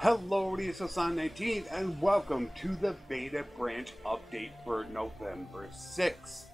Hello, it's Flesson 19 and welcome to the beta branch update for November 6th.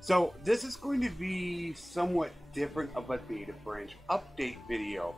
So, this is going to be somewhat different of a beta branch update video.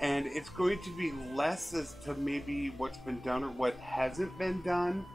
And it's going to be less as to maybe what's been done or what hasn't been done.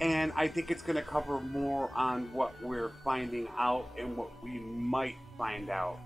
And I think it's going to cover more on what we're finding out and what we might find out.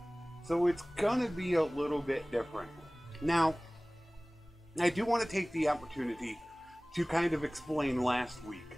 So it's going to be a little bit different. Now, I do want to take the opportunity to kind of explain last week,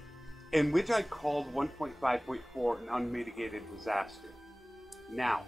in which I called 1.5.4 an unmitigated disaster. Now,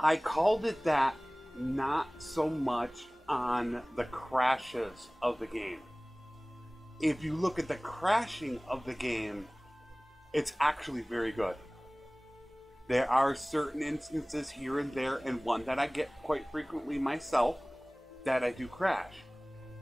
I called it that not so much on the crashes of the game. If you look at the crashing of the game, it's actually very good. There are certain instances here and there, and one that I get quite frequently myself, that I do crash.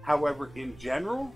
However, in general,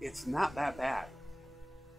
it's not that bad.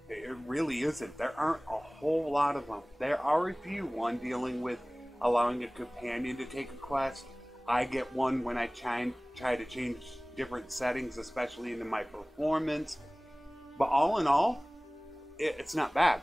It really isn't. There aren't a whole lot of them. There are a few. One dealing with allowing a companion to take a quest. I get one when I try, try to change different settings, especially into my performance. But all in all, it's not bad.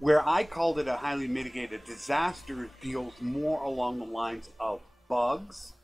Where I called it a highly mitigated disaster deals more along the lines of bugs,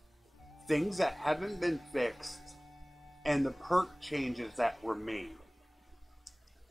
things that haven't been fixed, and the perk changes that were made.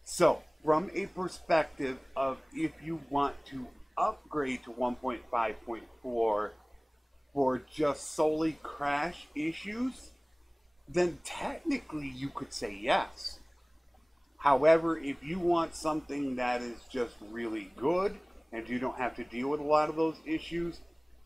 So, from a perspective of if you want to upgrade to 1.5.4 for just solely crash issues, then technically you could say yes. However, if you want something that is just really good and you don't have to deal with a lot of those issues,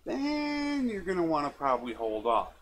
then you're going to want to probably hold off.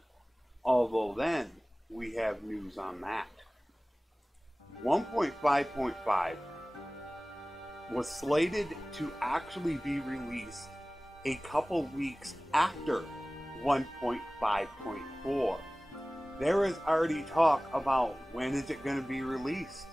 Although then, we have news on that. 1.5.5 was slated to actually be released a couple weeks after 1.5.4. There is already talk about when is it going to be released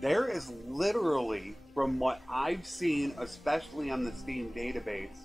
there is literally, from what I've seen, especially on the Steam database,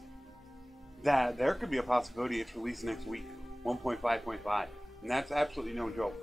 that there could be a possibility it's released next week, 1.5.5, and that's absolutely no joke.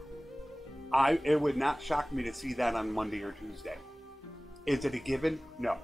I it would not shock me to see that on Monday or Tuesday. Is it a given? No.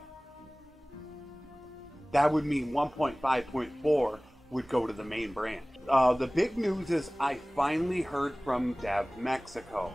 That would mean 1.5.4 would go to the main branch. Uh, the big news is I finally heard from Dev mexxico.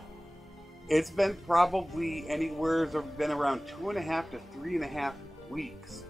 It's been probably anywhere, it's been around two and a half to three and a half weeks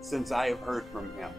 since I have heard from him.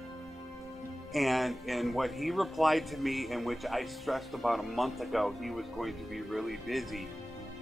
And in what he replied to me, in which I stressed about a month ago, he was going to be really busy.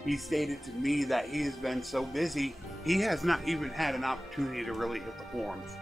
He stated to me that he has been so busy, he has not even had an opportunity to really hit the forums.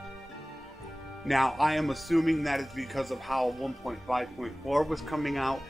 Now, I am assuming that is because of how 1.5.4 was coming out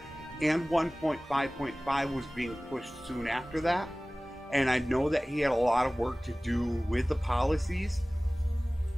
and 1.5.5 was being pushed soon after that. And I know that he had a lot of work to do with the policies.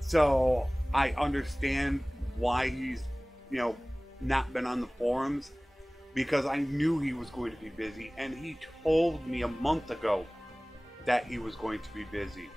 So I understand why he's, you know, not been on the forums because I knew he was going to be busy. And he told me a month ago that he was going to be busy.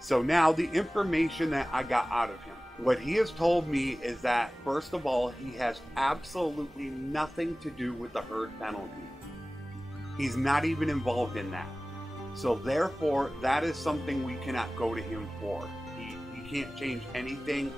So now the information that I got out of him what he has told me is that, first of all, he has absolutely nothing to do with the herd penalty. He's not even involved in that. So, therefore, that is something we cannot go to him for. He, he can't change anything,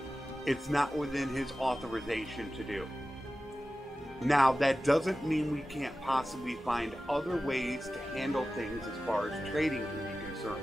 it's not within his authorization to do. Now, that doesn't mean we can't possibly find other ways to handle things as far as trading can be concerned.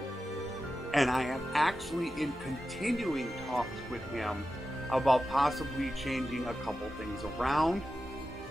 And I am actually in continuing talks with him about possibly changing a couple things around.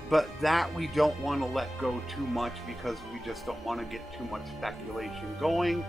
But that we don't want to let go too much because we just don't want to get too much speculation going.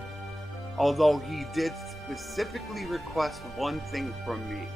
Although he did specifically request one thing from me.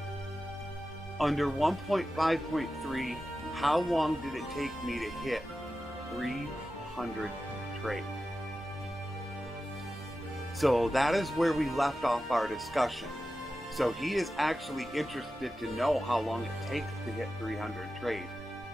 Under 1.5.3, how long did it take me to hit 300 trades? So that is where we left off our discussion. So he is actually interested to know how long it takes to hit 300 trade,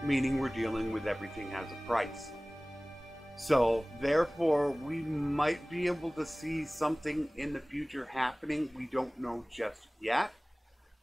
meaning we're dealing with everything has a price. So therefore, we might be able to see something in the future happening. We don't know just yet.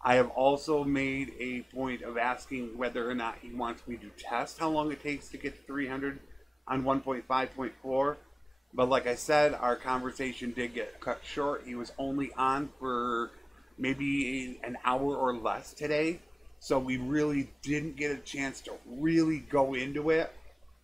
I have also made a point of asking whether or not he wants me to test how long it takes to get to 300 on 1.5.4. But like I said, our conversation did get cut short. He was only on for maybe an hour or less today. So we really didn't get a chance to really go into it.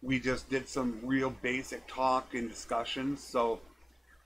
We just did some real basic talk and discussions. So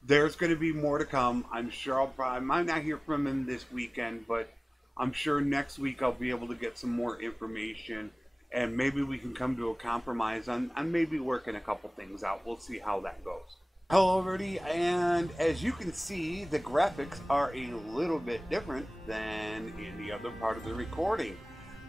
there's going to be more to come. I'm sure I'll probably I might not hear from him this weekend, but I'm sure next week I'll be able to get some more information and maybe we can come to a compromise on, on maybe working a couple things out. We'll see how that goes. Hello everybody, and as you can see, the graphics are a little bit different than in the other part of the recording.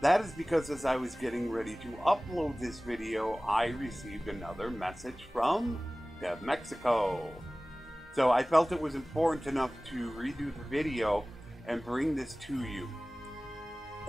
That is because as I was getting ready to upload this video, I received another message from Dev mexxico. So I felt it was important enough to redo the video and bring this to you.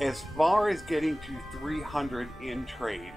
As far as getting to 300 in trade,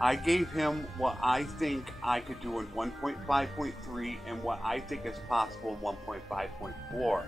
I gave him what I think I could do in 1.5.3 and what I think is possible in 1.5.4.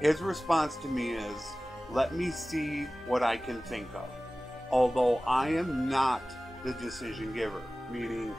His response to me is, let me see what I can think of. Although I am not the decision giver, meaning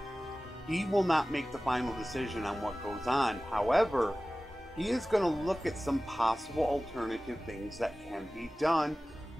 he will not make the final decision on what goes on. However, he is going to look at some possible alternative things that can be done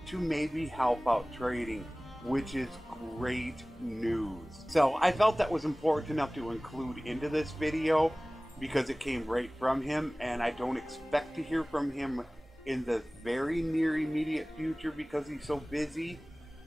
to maybe help out trading which is great news. So I felt that was important enough to include into this video because it came right from him and I don't expect to hear from him in the very near immediate future because he's so busy.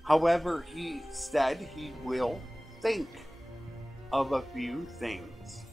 However, he said he will think of a few things.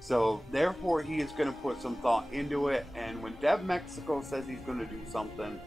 So therefore he is going to put some thought into it and when Dev mexxico says he's going to do something,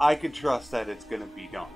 I can trust that it's going to be done.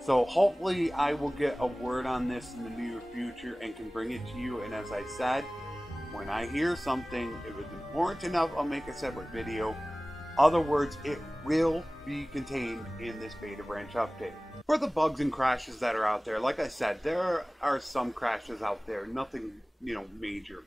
So hopefully I will get a word on this in the near future and can bring it to you. And as I said, when I hear something, if it's important enough, I'll make a separate video. Other words, it will be contained in this beta branch update. For the bugs and crashes that are out there, like I said, there are some crashes out there, nothing, you know, major.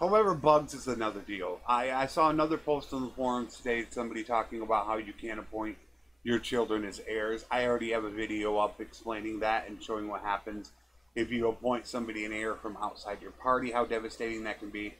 However, bugs is another deal. I, I saw another post on the forums today, somebody talking about how you can't appoint your children as heirs. I already have a video up explaining that and showing what happens if you appoint somebody an heir from outside your party, how devastating that can be.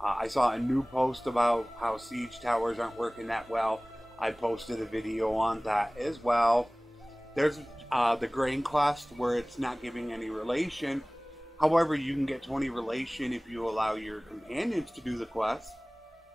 Uh, I saw a new post about how siege towers aren't working that well. I posted a video on that as well. There's uh, the grain quest where it's not giving any relation. However, you can get 20 relation if you allow your companions to do the quest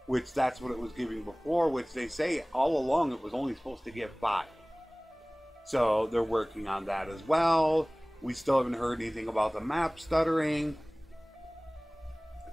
which that's what it was giving before, which they say all along it was only supposed to give five. So they're working on that as well. We still haven't heard anything about the map stuttering.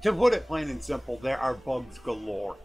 To put it plain and simple, there are bugs galore.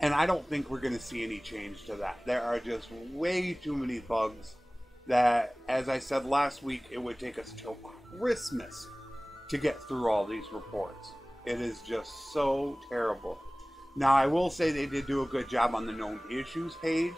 And I don't think we're going to see any change to that. There are just way too many bugs that, as I said last week, it would take us till Christmas to get through all these reports. It is just so terrible. Now, I will say they did do a good job on the known issues page,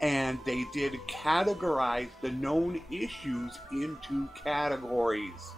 and they did categorize the known issues into categories.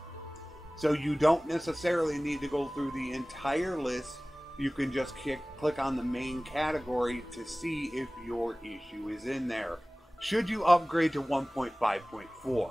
So you don't necessarily need to go through the entire list. You can just click, click on the main category to see if your issue is in there. Should you upgrade to 1.5.4?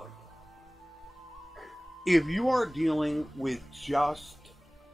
If you are dealing with just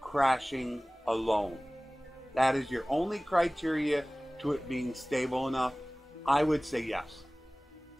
crashing alone, that is your only criteria to it being stable enough, I would say yes.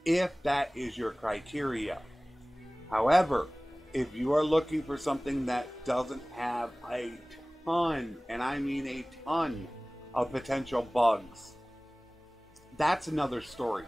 If that is your criteria. However, if you are looking for something that doesn't have a ton, and I mean a ton, of potential bugs, that's another story.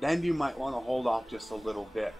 Then you might want to hold off just a little bit.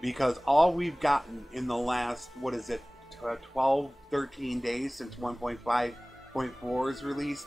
Because all we've gotten in the last, what is it, uh, 12, 13 days since 1.5 6.4 is released,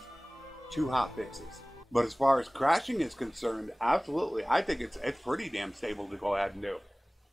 two hot fixes. But as far as crashing is concerned, absolutely, I think it's it's pretty damn stable to go ahead and do.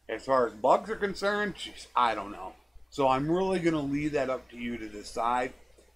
As far as bugs are concerned, geez, I don't know. So I'm really going to leave that up to you to decide.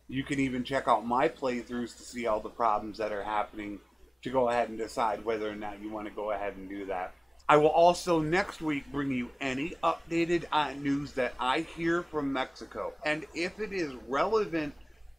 You can even check out my playthroughs to see all the problems that are happening to go ahead and decide whether or not you want to go ahead and do that. I will also next week bring you any updated uh, news that I hear from mexxico. And if it is relevant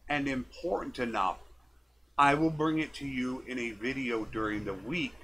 and important enough I will bring it to you in a video during the week.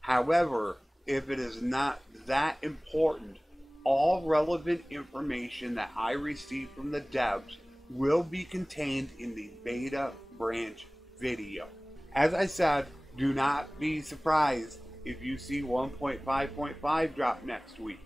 However, if it is not that important, all relevant information that I receive from the devs will be contained in the beta branch video. As I said, do not be surprised if you see 1.5.5 drop next week.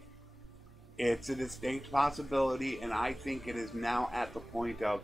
It's a distinct possibility, and I think it is now at the point of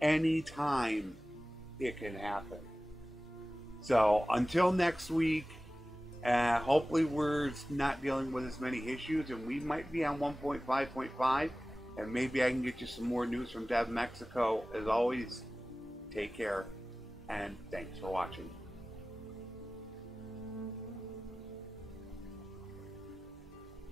any time it can happen. So until next week, uh, hopefully we're not dealing with as many issues, and we might be on 1.5.5, and maybe I can get you some more news from Dev mexxico. As always, take care, and thanks for watching.